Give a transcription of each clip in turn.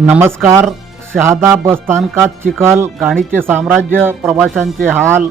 नमस्कार शहादा बसस्थानकात चिखल गाणीचे साम्राज्य प्रवाशांचे हाल.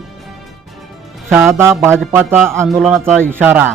शहादा भाजपाचा आंदोलनाचा इशारा.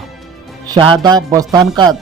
शहादा बसस्थानकात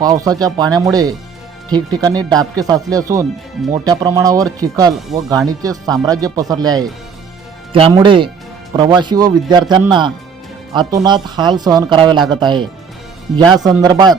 पावसाच्या पाण्यामुळे ठिकठिकाणी डाबके साचले असून मोठ्या प्रमाणावर चिखल व घाणीचे साम्राज्य पसरले आहे. त्यामुळे प्रवासी व विद्यार्थ्यांना अतोनात हाल सहन करावे लागत आहे. या संदर्भात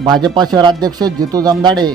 भाजपा शहराध्यक्ष जितू जमदाडे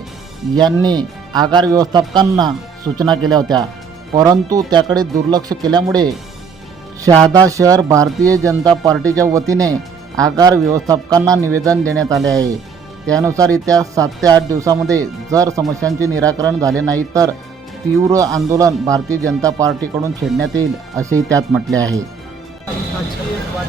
यांनी आगार व्यवस्थापकांना सूचना केल्या होत्या. परंतु त्याकडे दुर्लक्ष केल्यामुळे शहादा शहर भारतीय जनता पार्टीच्या वतीने आगार व्यवस्थापकांना निवेदन देण्यात आले आहे. त्यानुसार येत्या सात ते आठ दिवसामध्ये जर समस्यांचे निराकरण झाले नाही तर तीव्र आंदोलन भारतीय जनता पार्टीकडून छेडण्यात येईल असेही त्यात म्हटले आहे.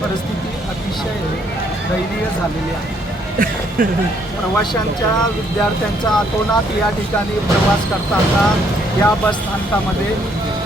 परिस्थिती अतिशय दयनीय झालेली आहे. प्रवाशांच्या विद्यार्थ्यांच्या आतोनात या ठिकाणी प्रवास करताना या बस स्थानकामध्ये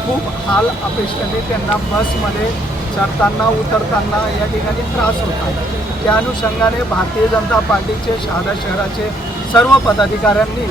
खूप हाल अपेक्षेने त्यांना बसमध्ये चढताना उतरताना या ठिकाणी त्रास होत त्या अनुषंगाने भारतीय जनता पार्टीचे शहादा शहराचे सर्व पदाधिकाऱ्यांनी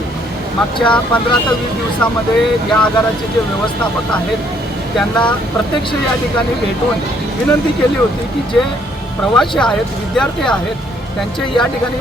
मागच्या पंधरा ते वीस दिवसामध्ये या आगाराचे जे व्यवस्थापक आहेत त्यांना प्रत्यक्ष या ठिकाणी भेटून विनंती केली होती की जे प्रवासी आहेत विद्यार्थी आहेत त्यांचे या ठिकाणी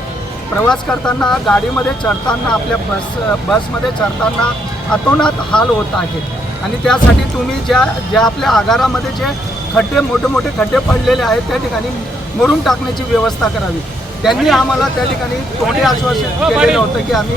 प्रवास करताना गाडीमध्ये चढताना आपल्या बस बसमध्ये चढताना अतोनात हाल होत आहेत आणि त्यासाठी तुम्ही ज्या ज्या आपल्या आगारामध्ये जे खड्डे मोठे मोठे खड्डे पडलेले आहेत त्या ठिकाणी मोडून टाकण्याची व्यवस्था करावी. त्यांनी आम्हाला त्या ठिकाणी तोंडी आश्वासन केलेलं होतं की आम्ही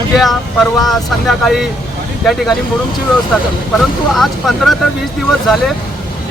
उद्या परवा संध्याकाळी त्या ठिकाणी मुरुमची व्यवस्था करू. परंतु आज पंधरा ते वीस दिवस झाले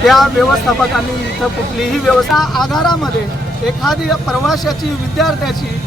त्या व्यवस्थापकांनी इथं कुठलीही व्यवस्था आगारामध्ये एखादी प्रवाशाची विद्यार्थ्याची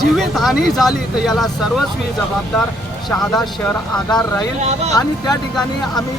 जीवितहानी झाली तर याला सर्वस्वी जबाबदार शहादा शहर आगार राहील. आणि त्या ठिकाणी आम्ही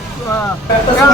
त्या